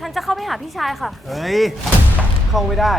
ฉันจะเข้าไปหาพี่ชายค่ะ เฮ้ย เข้าไม่ได้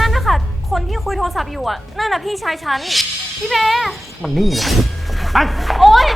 นั่นนะคะ คนที่คุยโทรศัพท์อยู่อะ นั่นน่ะพี่ชายฉัน พี่เบย์มันนี่เลยมันโอ๊ย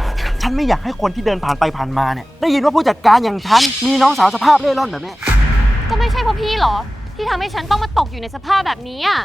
ฉันไม่อยากให้คนที่เดินผ่านไปผ่านมาเนี่ย ได้ยินว่าผู้จัดการอย่างฉัน มีน้องสาวสภาพเล่ร่อนแบบนี้ก็ไม่ใช่เพราะพี่หรอ ที่ทำให้ฉันต้องมาตกอยู่ในสภาพแบบนี้อะ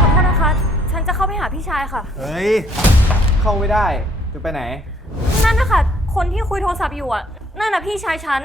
ขอโทษนะคะ ฉันจะเข้าไปหาพี่ชายค่ะ เฮ้ย เข้าไม่ได้ จะไปไหน นั่นนะคะคนที่คุยโทรศัพท์อยู่อะ นั่นน่ะพี่ชายฉัน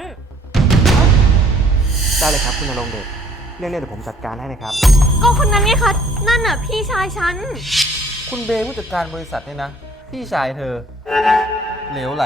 ได้เลยครับคุณนรงค์เดชเรื่องนี้เดี๋ยวผมจัดการให้นะครับ ก็คนนั้นไงคะ นั่นน่ะพี่ชายฉัน คุณเบย์ผู้จัดการบริษัทเนี่ยนะพี่ชายเธอ เหลวไหล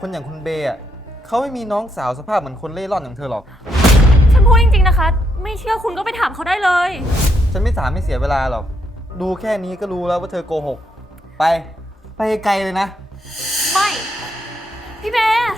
คนอย่างคุณเบย์อะเขาไม่มีน้องสาวสภาพเหมือนคนเล่ร่อนอย่างเธอหรอก ฉันพูดจริงๆนะคะ ไม่เชื่อคุณก็ไปถามเขาได้เลย ฉันไม่สามไม่เสียเวลาหรอก ดูแค่นี้ก็รู้แล้วว่าเธอโกหก ไป ไปไกลเลยนะ ไม่ พี่เบย์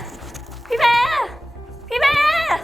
พี่เบย์พี่เบย์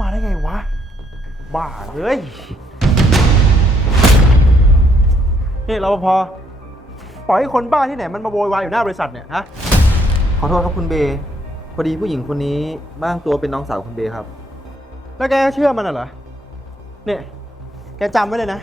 มาได้ไงวะ บ้าเฮ้ยนี่รปภปล่อยให้คนบ้าที่ไหนมันมาโวยวายอยู่หน้าบริษัทเนี่ยฮะขอโทษครับคุณเบย์พอดีผู้หญิงคนนี้บ้างตัวเป็นน้องสาวคุณเบย์ครับ แล้วแกเชื่อมันน่ะเหรอเนี่ยแกจำไว้เลยนะ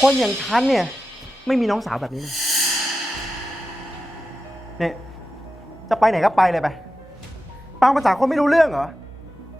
คนอย่างฉันเนี่ย ไม่มีน้องสาวแบบนี้นะเนี่ย จะไปไหนก็ไปเลยไปฟังภาษาคนไม่รู้เรื่องเหรอ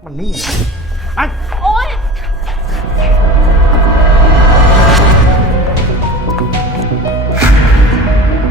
มันนี่ไอ้โอ๊ย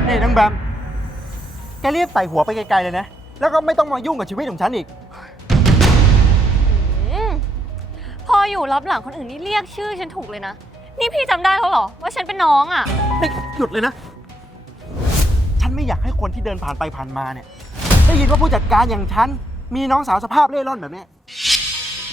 นี่นังแบม แกรีบใส่หัวไปไกลๆเลยนะ แล้วก็ไม่ต้องมายุ่งกับชีวิตของฉันอีก อืมพออยู่รับหลังคนอื่นนี่เรียกชื่อฉันถูกเลยนะ นี่พี่จำได้แล้วเหรอ ว่าฉันเป็นน้องอะ นี่หยุดเลยนะ คนที่เดินผ่านไปผ่านมาเนี่ย ได้ยินว่าผู้จัดการอย่างฉัน มีน้องสาวสภาพเล่ร่อนแบบนี้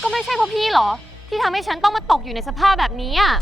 ก็ไม่ใช่เพราะพี่หรอ ที่ทำให้ฉันต้องมาตกอยู่ในสภาพแบบนี้อะ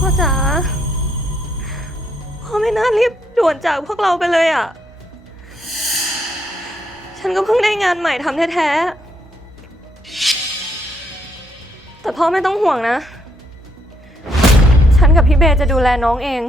พ่อจ๋าพ่อไม่น่ารีบด่วนจากพวกเราไปเลยอะ ฉันก็เพิ่งได้งานใหม่ทำแท้ๆ แต่พ่อไม่ต้องห่วงนะ ฉันกับพี่เบย์จะดูแลน้องเอง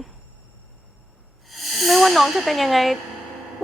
ไม่ว่าน้องจะเป็นยังไง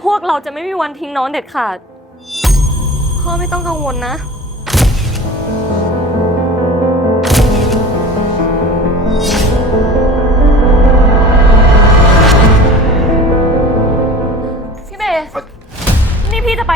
พวกเราจะไม่มีวันทิ้งน้องเด็ดขาด พ่อไม่ต้องกังวลนะ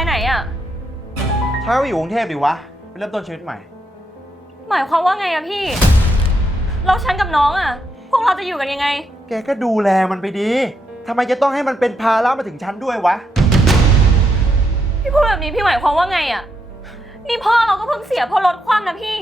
ไปไหนอะถ้าก็อยู่กรุงเทพดิวะ ไปเริ่มต้นชีวิตใหม่ หมายความว่าไงอะพี่แล้วฉันกับน้องอะพวกเราจะอยู่กันยังไง แกก็ดูแลมันไปดีทำไมจะต้องให้มันเป็นภาระมาถึงฉันด้วยวะ พี่พูดแบบนี้พี่หมายความว่าไงอะนี่พ่อเราก็เพิ่งเสียเพราะรถคว่ำนะพี่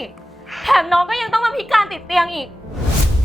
แถมน้องก็ยังต้องมาพิการติดเตียงอีก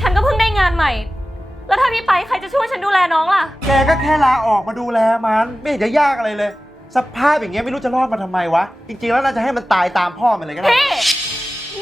ฉันก็เพิ่งได้งานใหม่ แล้วถ้าพี่ไปใครจะช่วยฉันดูแลน้องล่ะ แกก็แค่ลาออกมาดูแลมัน ไม่เห็นจะยากอะไรเลย สภาพอย่างเงี้ยไม่รู้จะรอดมาทำไมวะ จริงๆแล้วน่าจะให้มันตายตามพ่อมันเลยก็ได้ พี่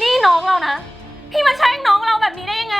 นี่น้องเรานะ พี่มาแช่งน้องเราแบบนี้ได้ยังไง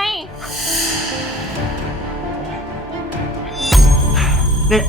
เนี่ย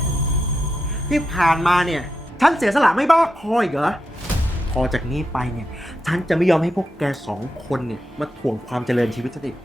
ที่ผ่านมาเนี่ย ฉันเสียสละไม่บ้าพออีกเหรอ พอจากนี้ไปเนี่ย ฉันจะไม่ยอมให้พวกแกสองคนเนี่ย มาถ่วงความเจริญชีวิตฉันอีก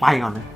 ไปก่อนนะ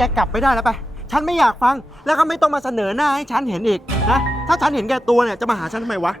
แกกลับไปได้แล้วไป ฉันไม่อยากฟัง แล้วก็ไม่ต้องมาเสนอหน้าให้ฉันเห็นอีกนะ ถ้าฉันเห็นแกตัวเนี่ยจะมาหาฉันทำไมวะ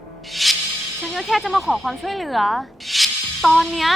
ฉันก็แค่จะมาขอความช่วยเหลือ ตอนเนี้ย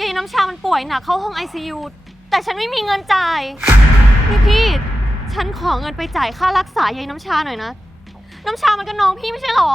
ยายน้ำชามันป่วยหนักเข้าห้อง ICU แต่ฉันไม่มีเงินจ่าย พี่พี่ ฉันขอเงินไปจ่ายค่ารักษายายน้ำชาหน่อยนะ น้ำชามันก็น้องพี่ไม่ใช่หรอ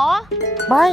ไม่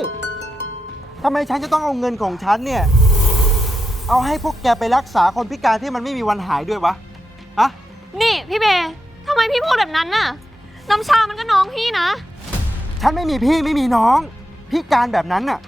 ทำไมฉันจะต้องเอาเงินของฉันเนี่ย เอาให้พวกแกไปรักษาคนพิการที่มันไม่มีวันหายด้วยวะฮะ นี่พี่เบย์ทำไมพี่พูดแบบนั้นน่ะ น้ำชามันก็น้องพี่นะ ฉันไม่มีพี่ไม่มีน้องพิการแบบนั้นน่ะ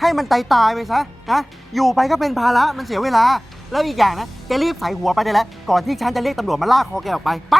ให้มันตายตายๆไปซะนะอยู่ไปก็เป็นภาระมันเสียเวลา แล้วอีกอย่างนะแกรีบใส่หัวไปได้แล้ว ก่อนที่ฉันจะเรียกตำรวจมาลากคอแกออกไป ไป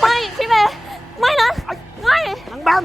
ไม่พี่เบย์ไม่นะไม่นังแบม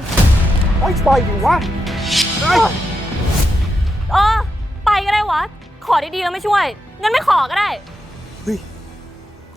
โอ้ยปล่อยอยู่วะเฮ้ยเออ ไปก็ได้วะ ขอดีๆแล้วไม่ช่วยงั้นไม่ขอก็ได้ เฮ้ยข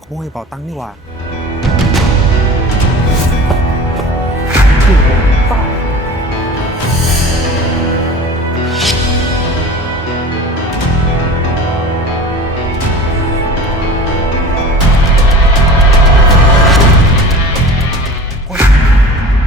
โมยกระเป๋าตังค์นี่หว่า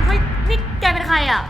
เฮ้ยนี่แกเป็นใครอะ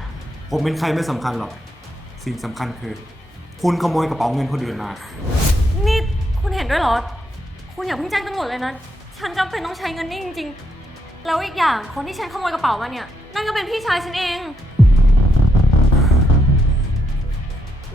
ผมเป็นใครไม่สำคัญหรอก สิ่งสำคัญคือ คุณขโมยกระเป๋าเงินคนอื่นมา นี่คุณเห็นด้วยเหรอ คุณอย่าเพิ่งแจ้งตำรวจเลยนะ ฉันจำเป็นต้องใช้เงินนี่จริงๆ แล้วอีกอย่างคนที่ฉันขโมยกระเป๋ามาเนี่ย นั่นก็เป็นพี่ชายฉันเอง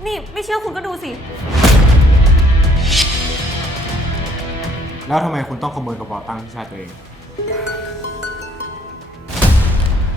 นี่ไม่เชื่อคุณก็ดูสิ แล้วทำไมคุณต้องขโมยกระเป๋าตังค์พี่ชายตัวเอง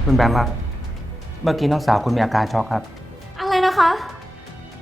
คุณแบมครับ เมื่อกี้น้องสาวคุณมีอาการช็อกครับ อะไรนะคะ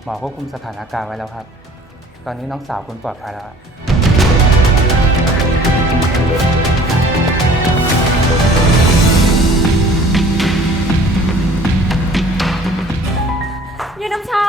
หมอควบคุมสถานการณ์ไว้แล้วครับ ตอนนี้น้องสาวคุณปลอดภัยแล้วครับ ย็นน้ำชา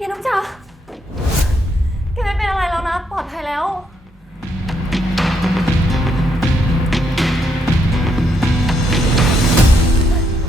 ย็นน้ำชา แกไม่เป็นอะไรแล้วนะ ปลอดภัยแล้ว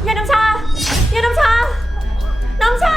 ย็นน้ำชาย็นน้ำชา น้ำชา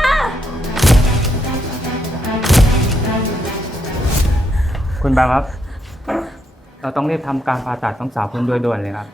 คุณแบมครับ เราต้องรีบทำการผ่าตัดน้องสาวคุณโดยด่วนเลยครับ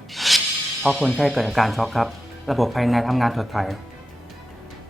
เพราะคนไข้เกิดอาการช็อกครับ ระบบภายในทำงานถดถอย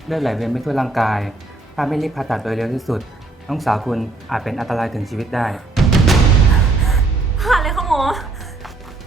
เลือดไหลเวียนไปทั่วร่างกาย ถ้าไม่รีบผ่าตัดโดยเร็วที่สุด น้องสาวคุณอาจเป็นอันตรายถึงชีวิตได้ผ่าเลยค่ะหมอ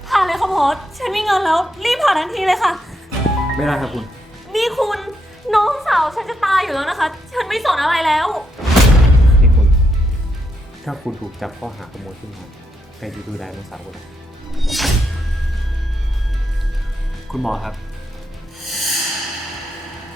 ผ่าเลยค่ะหมอฉันมีเงินแล้วรีบผ่าทันทีเลยค่ะ ไม่ได้ครับคุณ นี่คุณน้องสาวฉันจะตายอยู่แล้วนะคะ ฉันไม่สนอะไรแล้ว นี่คุณ ถ้าคุณถูกจับข้อหาขโมยขึ้นมา ใครจะดูแลน้องสาวคุณคุณหมอครับ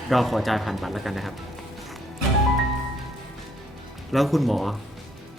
เราขอจ่ายผ่านบัตรแล้วกันนะครับ แล้วคุณหมอ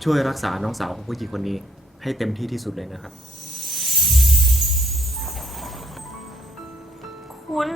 ช่วยรักษาน้องสาวของผู้หญิงคนนี้ ให้เต็มที่ที่สุดเลยนะครับ คุณ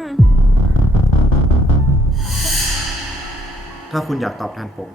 ถ้าคุณอยากตอบแทนผม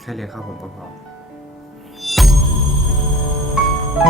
แค่เลี้ยงข้าวผมก็พอ อะไ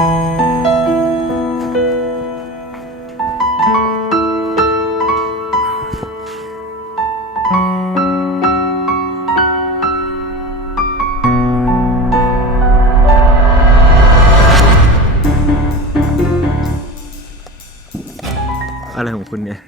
รของคุณเนี่ย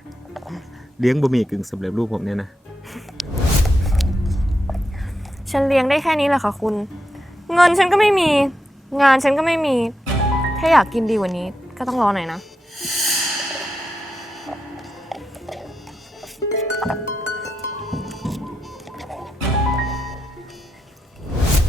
เลี้ยงบะหมี่กึ่งสำเร็จรูปผมเนี่ยนะ ฉันเลี้ยงได้แค่นี้แหละค่ะคุณ เงินฉันก็ไม่มี งานฉันก็ไม่มี ถ้าอยากกินดีกว่านี้ก็ต้องรอหน่อยนะ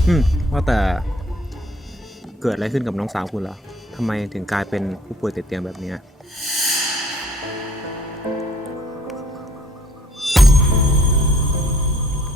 อืมว่าแต่เกิดอะไรขึ้นกับน้องสาวคุณเหรอทำไมถึงกลายเป็นผู้ป่วยติดเตียงแบบเนี้ย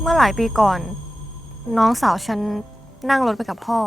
เมื่อหลายปีก่อน น้องสาวฉันนั่งรถไปกับพ่อ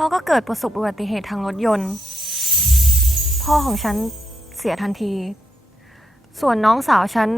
แล้วก็เกิดประสบอุบัติเหตุทางรถยนต์ พ่อของฉันเสียทันที ส่วนน้องสาวฉัน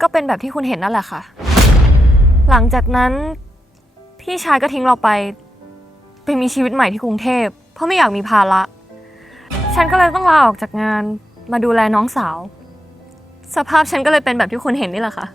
ก็เป็นแบบที่คุณเห็นนั่นแหละค่ะ หลังจากนั้น พี่ชายก็ทิ้งเราไป ไปมีชีวิตใหม่ที่กรุงเทพ เพราะไม่อยากมีภาระ ฉันก็เลยต้องลาออกจากงานมาดูแลน้องสาว สภาพฉันก็เลยเป็นแบบที่คุณเห็นนี่แหละค่ะ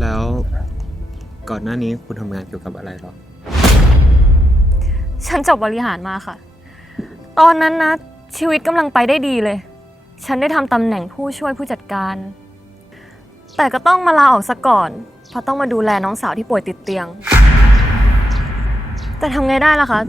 แล้ว ก่อนหน้านี้คุณทำงานเกี่ยวกับอะไรหรอ ฉันจบบริหารมาค่ะ ตอนนั้นนะ ชีวิตกำลังไปได้ดีเลย ฉันได้ทำตำแหน่งผู้ช่วยผู้จัดการ แต่ก็ต้องมาลาออกซะก่อน เพราะต้องมาดูแลน้องสาวที่ป่วยติดเตียง แต่ทำไงได้ล่ะคะ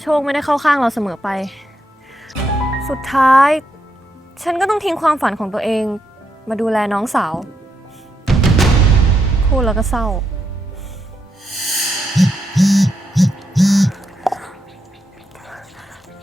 โชคไม่ได้เข้าข้างเราเสมอไป สุดท้าย ฉันก็ต้องทิ้งความฝันของตัวเอง มาดูแลน้องสาว พูดแล้วก็เศร้า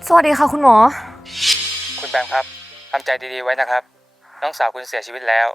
สวัสดีค่ะคุณหมอ คุณแบมครับทำใจดีๆไว้นะครับ น้องสาวคุณเสียชีวิตแล้ว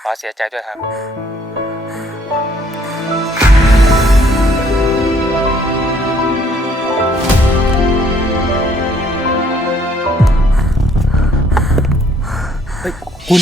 ขอเสียใจด้วยครับเอ้ยคุณ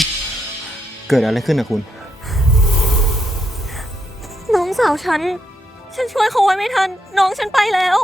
เกิดอะไรขึ้นอะคุณ น้องสาวฉัน ฉันช่วยเขาไว้ไม่ทัน น้องฉันไปแล้ว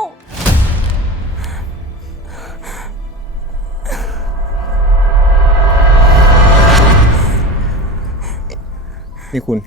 นี่คุณ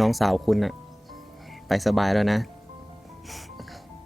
น้องสาวคุณอะไปสบายแล้วนะ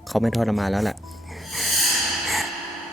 เขาไม่ทรมานแล้วแหละ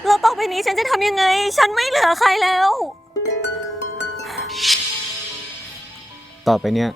แล้วต่อไปนี้ฉันจะทำยังไง ฉันไม่เหลือใครแล้ว ต่อไปเนี้ย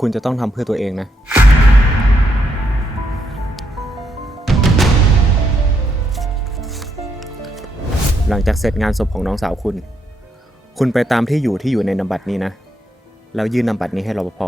คุณจะต้องทำเพื่อตัวเองนะ หลังจากเสร็จงานศพของน้องสาวคุณ คุณไปตามที่อยู่ที่อยู่ในนามบัตรนี้นะ แล้วยื่นนามบัตรนี้ให้รปภ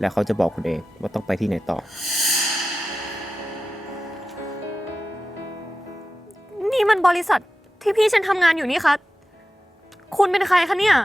แล้วเขาจะบอกคุณเองว่าต้องไปที่ไหนต่อ นี่มันบริษัทที่พี่ฉันทำงานอยู่นี่คะ คุณเป็นใครคะเนี่ย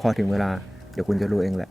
พอถึงเวลา เดี๋ยวคุณจะรู้เองแหละ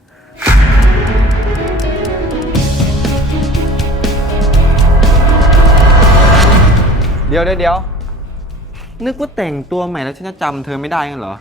ดี๋ยวเดี๋ยวเดี๋ยวนึกว่าแต่งตัวใหม่แล้วฉันจะจำเธอไม่ได้กันเหรอ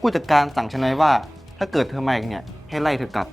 ผู้จัดการสั่งฉันไว้ว่า ถ้าเกิดเธอมาอีกเนี่ย ให้ไล่เธอกลับ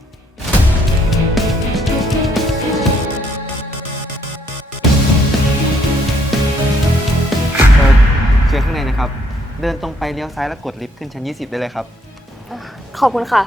เออเชิญข้างในนะครับ เดินตรงไปเลี้ยวซ้ายแล้วกดลิฟต์ขึ้นชั้น 20 ได้เลยครับ ขอบคุณค่ะ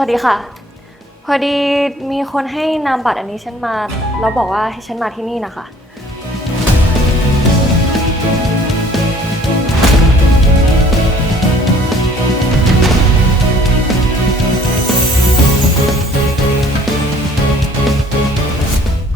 วัสดีค่ะ พอดีมีคนให้นามบัตรอันนี้ฉันมา แล้วบอกว่าให้ฉันมาที่นี่นะคะ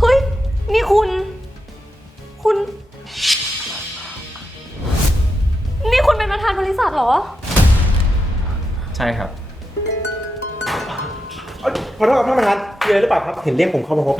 เฮ้ย นี่คุณ คุณ นี่คุณเป็นประธานบริษัทเหรอ ใช่ครับ ขอโทษครับท่านประธานมีอะไรหรือเปล่าครับ เห็นเรียกผมเข้ามาพบ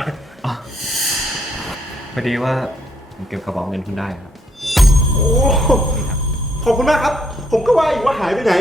พอดีว่าผมเก็บกระเป๋าเงินคุณได้ครับ โอ้ขอบคุณมากครับ ผมก็ว่าอยู่ว่าหายไปไหน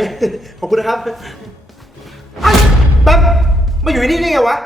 ขอบคุณนะครับไอ้แป๊บมาอยู่ที่นี่ได้ไงวะ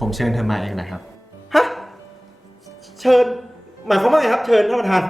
ผมเชิญเธอมาเองนะครับ ฮะ เชิญ หมายความว่าไงครับ เชิญท่านประธาน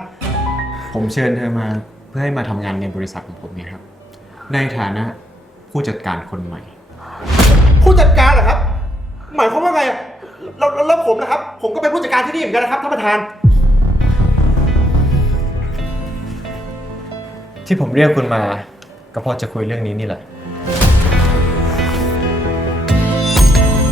ผมเชิญเธอมาเพื่อให้มาทำงานในบริษัทของผมเนี่ยครับ ในฐานะ ผู้จัดการคนใหม่ ผู้จัดการเหรอครับ หมายความว่าไงอะแล้วแล้วแล้วผมนะครับ ผมก็เป็นผู้จัดการที่นี่เหมือนกันนะครับท่านประธาน ที่ผมเรียกคุณมา ก็เพราะจะคุยเรื่องนี้นี่แหละฮะ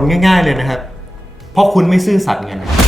ลง่ายๆเลยนะครับ เพราะคุณไม่ซื่อสัตย์ไงนะครับ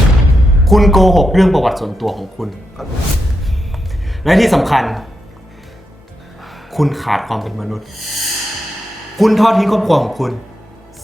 คุณโกหกเรื่องประวัติส่วนตัวของคุณ และที่สำคัญ คุณขาดความเป็นมนุษย์ คุณทอดทิ้งครอบครัวของคุณ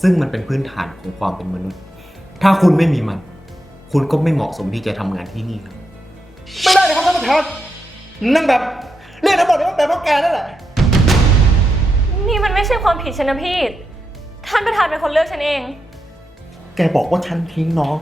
ซึ่งมันเป็นพื้นฐานของความเป็นมนุษย์ ถ้าคุณไม่มีมัน คุณก็ไม่เหมาะสมที่จะทำงานที่นี่ครับ ไม่ได้นะครับท่านประธานนั่นแบบเรียกทั้งหมดเลยว่าเป็นเพราะแกนั่นแหละ นี่มันไม่ใช่ความผิดฉันนะพี่ ท่านประธานเป็นคนเลือกฉันเอง แกบอกว่าฉันทิ้งน้อง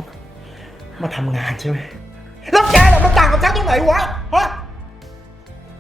มาทำงานใช่ไหม แล้วแกล่ะมันต่างกับฉันตรงไหนวะฮะ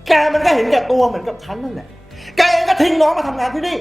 แกมันก็เห็นแก่ตัวเหมือนกับฉันนั่นแหละ แกเองก็ทิ้งน้องมาทำงานที่นี่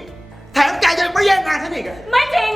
แถมแกยังไม่แย่งงานฉันอีกอะ ไม่จริง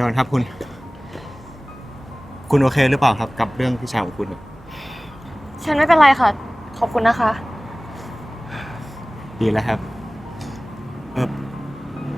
ดี๋ยวก่อนครับคุณ คุณโอเคหรือเปล่าครับ กับเรื่องพี่ชายของคุณอะฉันไม่เป็นไรค่ะ ขอบคุณนะคะ ดีแล้วครับ เออ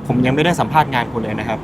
ผมยังไม่ได้สัมภาษณ์งานคุณเลยนะครับ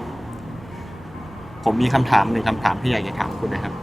ผมมีคำถามหนึ่งคำถามที่อยากจะถามคุณนะครับ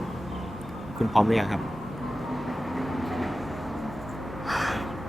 คุณพร้อมหรือยังครับ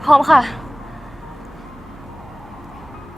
พร้อมค่ะ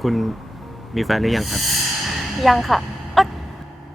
คุณมีแฟนหรือยังครับ ยังค่ะเอ๊ะ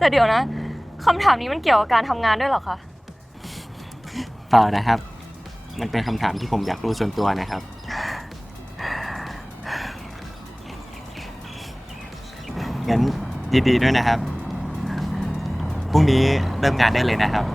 แต่เดี๋ยวนะคำถามนี้มันเกี่ยวกับการทำงานด้วยเหรอคะเปล่านะครับ มันเป็นคำถามที่ผมอยากรู้ส่วนตัวนะครับ งั้นยินดีด้วยนะครับ พรุ่งนี้เริ่มงานได้เลยนะครับ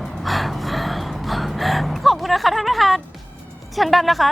ขอบคุณนะคะท่านประธานฉันแบมนะคะ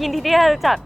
ยินดีที่ได้รู้จัก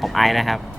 ผมไอซ์นะครับ